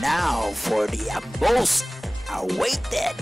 now for the most awaited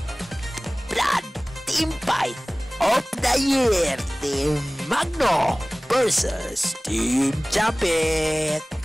blood team fight of the year. Team Magno versus Team Japet.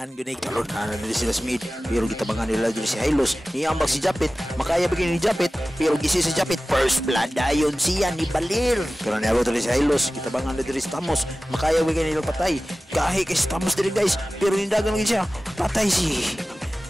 Inaatangan yun eh. Kalon na nila sila Smith. Pero gitabangan nila dito si Hylos. Niyambak si Japet. Makaya bigyan ni Japet. Pero gisi si Japet. First blood ayon siya ni Balir. Pero niyabot ulit si Hylos. Gitabangan na dito si Stamos. Makaya bigyan nila patay. Kahit kay Stamos dito guys. Pero nindagan lagi siya. Patay si.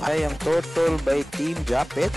Ay ang total by Team Japet.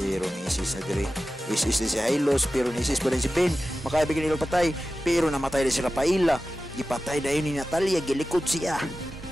Pero nisis na diri. Isis din si Hylos pero nisis pa rin si Ben. Makaya bigyan nila patay. Pero namatay din si Rafaela. Gipatay na yun ni Natalia. Gilikod siya.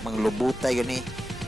Manglubutay gani.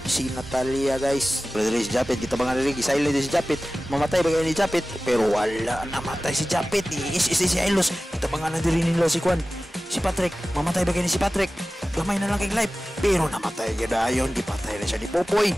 Si Natalia guys. Pero diri si Japet. Kita mga. Gisilent din si Japet. Mamatay ba ni Japet. Pero wala. Namatay si Japet. Isis din si Hylos. Kita mga na diri nila si Kwan. Si Patrick. Mamatay ba ni si Patrick. Gamay na lang kay life. Pero namatay gada yun. Gipatay na siya ni Popoy.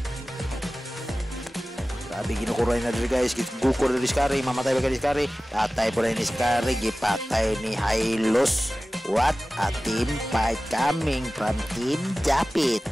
Sabi ginukuray na diri guys, gukor diri si Kari, mamatay ba kay si Kari? Patay po rin ni si Kari, gipatay ni Hylos. What a team fight coming from Team Japit.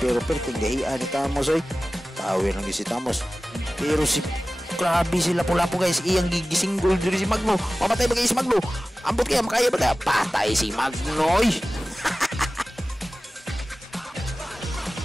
Pero perting gahian ni Tamos oy. Tawir lang si Tamos. Pero si Grabe sila pula-po guys. Iyang gigisinggol diri si Magno. Mamatay ba kay si Magno? Ambot kaya makaya ba? Patay si Magno. oy.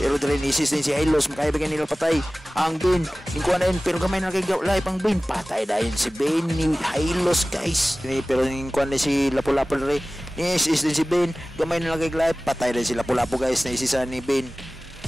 Pero dali nisis din si Hylos, makaya bigyan nila patay. Ang Bin, lingkuhan na yun, pero gamay na kay life ang Bin. Patay na yun si Ben ni Hylos guys. Ni- Pero lingkuhan na si Lapu-Lapu rin. Nisis din si Ben, gamay na lang kay life. Patay na si Lapu-Lapu guys, naisisa ni Ben.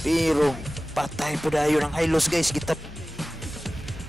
Pero patay po na yun ang Hylos guys. Kita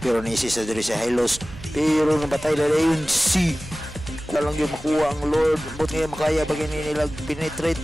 pero nisis na diri si Hylos. Pero nabatay na yun si Walang yung makuha ang Lord. But ngayon makaya bagay nila penetrate.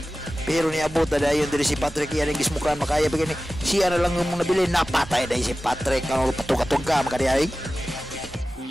Pero niabot na dayon diri si Patrick yan ang gismukan makaya bagay ni siya na lang yung nabili napatay dahil si Patrick ano patug-atug ka makadiay.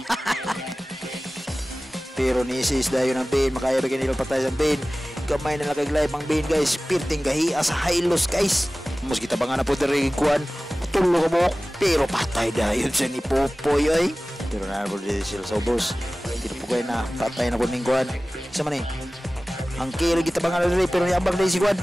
Pero ni sis dayon ang Bane makaya bagay nila patay ang Bane. Gamay na lang kay live ang Bane guys. Pirting gahi sa Hylos guys. Mas kita ba nga na po diri kuan. Tulo ka mo. Pero patay dayon sa ni Popoy ay. Pero na po diri sila sa ubos. Hindi po kayo na patay na po ning kuan. Isa man eh. Ang ba nga na diri pero niambak din si kuan.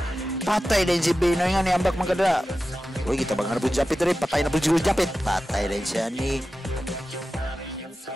Patay din si Bane nga niambak man kada. Uy, kita ba nga na po Japit diri. Patay na po si Japit. Patay din siya ni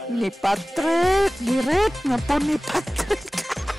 ni Patrick. Direct na po ni Patrick.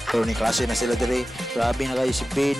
Pero ni klase na sila diri. Grabe na kayo si Ben.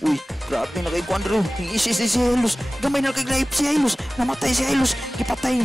Uy, grabe na kay Juan Drew. Isis si Hylos. Gamay na kay si Hylos. Namatay si Hylos. Gipatay.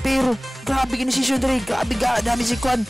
Pero, grabe gini si Sean diri. Grabe ga, dami si Juan.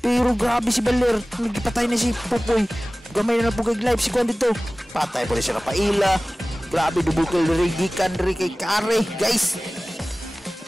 Pero grabe si Baler. Nagipatay na si Pupoy. Gamay na po kay si Juan dito. Patay po rin si Rafaela. Grabe, dubukil diri. Gikan diri kay Kare. Guys,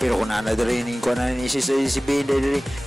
pero kung nana diri ning ko na ni si si, si Ben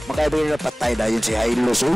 makaya ba nila patay dayon si Hylos oh.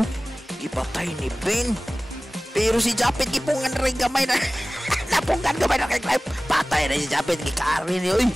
Ipatay ni Ben. Pero si Japet gipungan rin gamay na napungan gamay na kay Clive. Patay na si Japet gikari ni oy.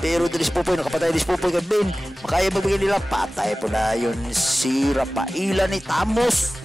Pero diri si Pupoy nakapatay diri si Pupoy kay Ben. Makaya ba bigyan nila patay po na yun si Rafaela ni Tamos.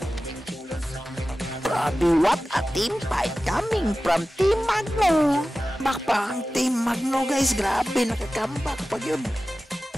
Grabe, what a team fight coming from Team Magno. Bakpa ang Team Magno guys, grabe, nakakambak pag yun.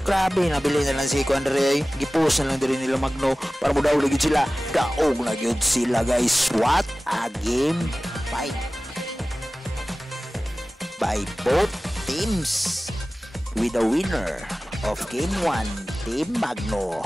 Grabe, nabili na lang si Kuandre ay gipos na lang din nila Magno para mo daw lagi sila. Daog na yun sila guys. What a game fight by both teams with the winner of game 1, Team Magno.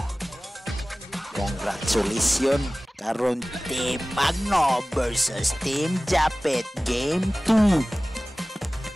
Congratulations karon Team Magno versus Team Japet Game 2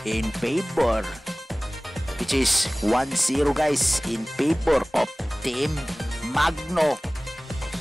in favor which is 1-0 guys in favor of Team Magno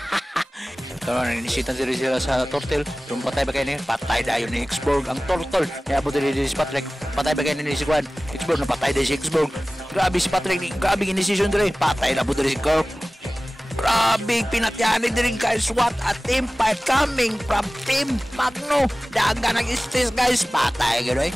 Karon inisita diri sila sa turtle. Yung patay ba kayo ni? Patay dayo ni Xborg ang turtle. Kaya po diri si Patrick. Patay ba kayo ni si Kwan? Xborg na patay din si Xborg. Grabe si Patrick. ni- Grabe inisisyon diri. Patay na po diri si Corp. Grabe, pinatyanin din guys. What a team fight coming from Team Magno. Daga nag-stress guys. Patay gano'n eh.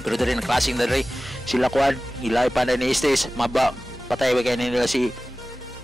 Pero dali na klaseng dali. Sila kuan, ilay pa na ni Estes. Maba, patay ba kayo nila si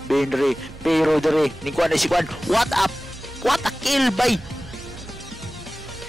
Benry. Pero dali, ni kuan na si kuan. What up? What a kill by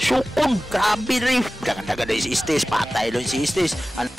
Sukon, grabe rin. Dagan-dagan na si Estes. Patay doon si Estes. Ano?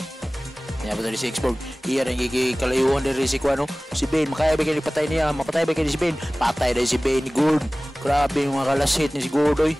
Kaya ba si Xborg? Iya rin kikalayuan din rin si Kuano. Si Ben, makaya ba kayo patay niya? Mapatay ba kayo si Ben? Patay rin si Ben. Good. Grabe yung mga kalasit ni si Good, oy.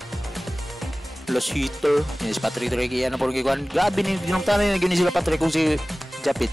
plus hitter. Yes, Patrick Drake yan na po nagkikuan. Grabe ni dinumtanan na gini sila Patrick kung si Japit.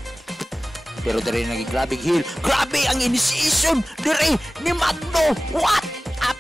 Pero dire naging grabe heal. Grabe ang initiation dire ni Magno. What a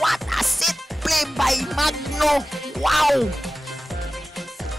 what a set play by Magno. Wow!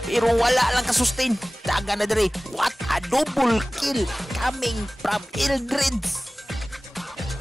Pero wala lang ka-sustain. Daga na dire. What a double kill coming from Eldred.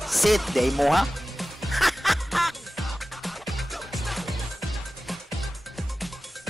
Set day mo ha.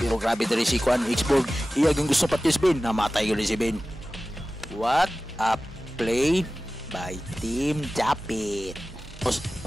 Pero grabe dire si Kwan Xborg. Iya yung gusto pati si Ben. Namatay ko si Ben. What a play by Team Japit.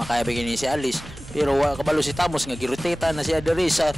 Makayabigin ni si Alice. Pero kabalo si Tamos nga giroteta na siya diri sa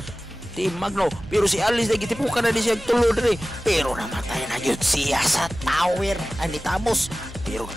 Team Magno. Pero si Alice na gitipukan na di siya tulo diri. Pero namatay na yun siya sa tower. Ani Tamos. Pero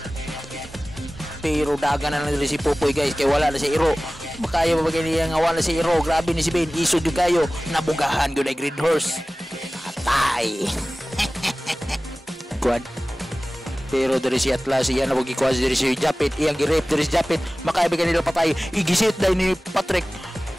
pero daga na lang si Pupoy guys kay wala na si Iro. Makaya ba niya nga wala si Iro. Grabe ni si Ben. Isod yung kayo. Nabugahan yun ay Green Horse. Patay. Kuan. Pero dari si Atlas, iyan na magkikuha si dari si Japit, iyang dari si Japit, makaibigan nila patay, igisit dahil ni Patrick.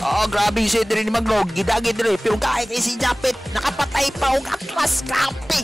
Oh, grabe yung sit ni Magno, gidagit diri, pero kaya kay si Japit, nakapatay pa og Atlas, grabe.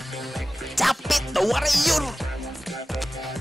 Japit, the warrior.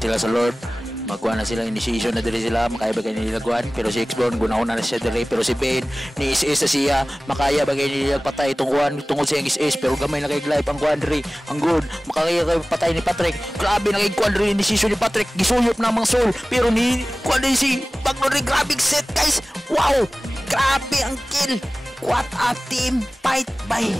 Sila sa Lord, magkuha na sila initiation na diri sila makaya bagay nila guan pero si Xborn gunaon na siya diri pero si Ben ni SS sa siya makaya bagay nila patay itong guan tungod sa iyang SS pero gamay na kay live ang diri ang good. Makaya kay patay ni Patrick. Grabe na kay diri initiation ni Patrick. Gisuyop na mga soul. Pero ni kuan din si Magno rin grabe set guys. Wow! Grabe ang kill. What a team. Fight by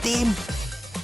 team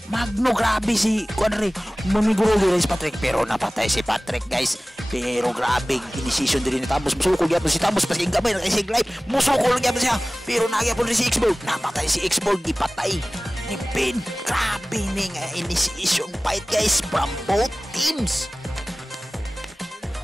Magno, grabe si Kuanre. Maniguro din si Patrick pero napatay si Patrick guys. Pero grabe, inisisyon din ni Tamos. Musukol gyapon si Tamos kasi gamay na kay live. Musukol gyapon siya. Pero nagyapon rin si Xborg. Napatay si Xborg, gipatay ni Ben. Grabe ni nga initiation fight guys from both teams.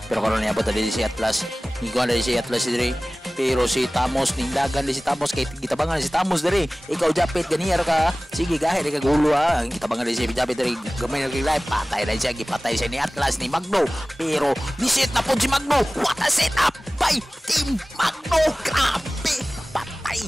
Pero karon niya pa tadi si Atlas. Na si Atlas si Dre. Pero si Tamos, ningdagan din si Tamos. Kay gitabangan si Tamos Dre. Ikaw Japit, ganiyar ka. Sige, gahe, ka gulo ha. Ang gitabangan si Japit Dre. Gamay na kay live. Patay na siya. Gipatay siya ni Atlas, ni Magno. Pero, nisit na po si Magno. What a setup by Team Magno. Grabe. Patay.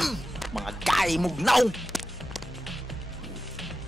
Mm, mga gay mugnaw.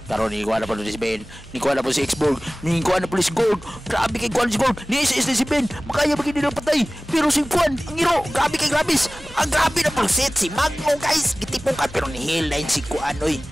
Karon ni Kuan na po si Ben, ni Kuan na po si Xborg, ni Kuan na si Gold. Grabe kay Kuan si Gold, ni SS si Ben. Makaya ba nila patay? Pero si Kuan, ang iro, grabe kay Grabis. Ang grabe na pang set si Magno guys. Gitipukan pero ni Hillline si Kuan oy.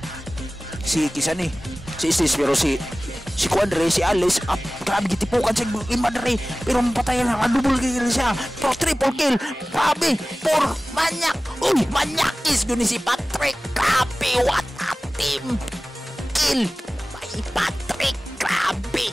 Si kisa ni, si SS pero si si Kuan Dre, si Alice, ah, grabe gitipukan si Ima Dre. Pero mapatay na, double kill siya. Pero triple kill, grabe, for manyak. Uy, manyak is guni si Patrick. Grabe, what a team kill by Patrick. Grabe.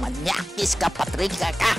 Manyakis ka, Patrick ka.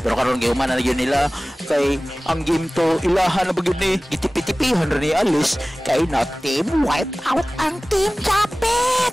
Pero karon gyuman na yun nila kay ang game to ilahan na bagyo ni gitipi-tipihan rin ni Alice kay na team wipe out ang team Japet.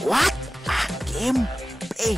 What a game play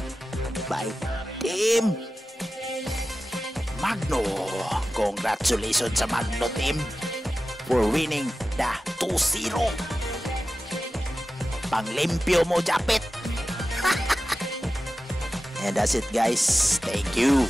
by team Magno. Congratulations sa Magno team for winning the 2-0. Panglimpyo mo, Japit. And that's it, guys. Thank you.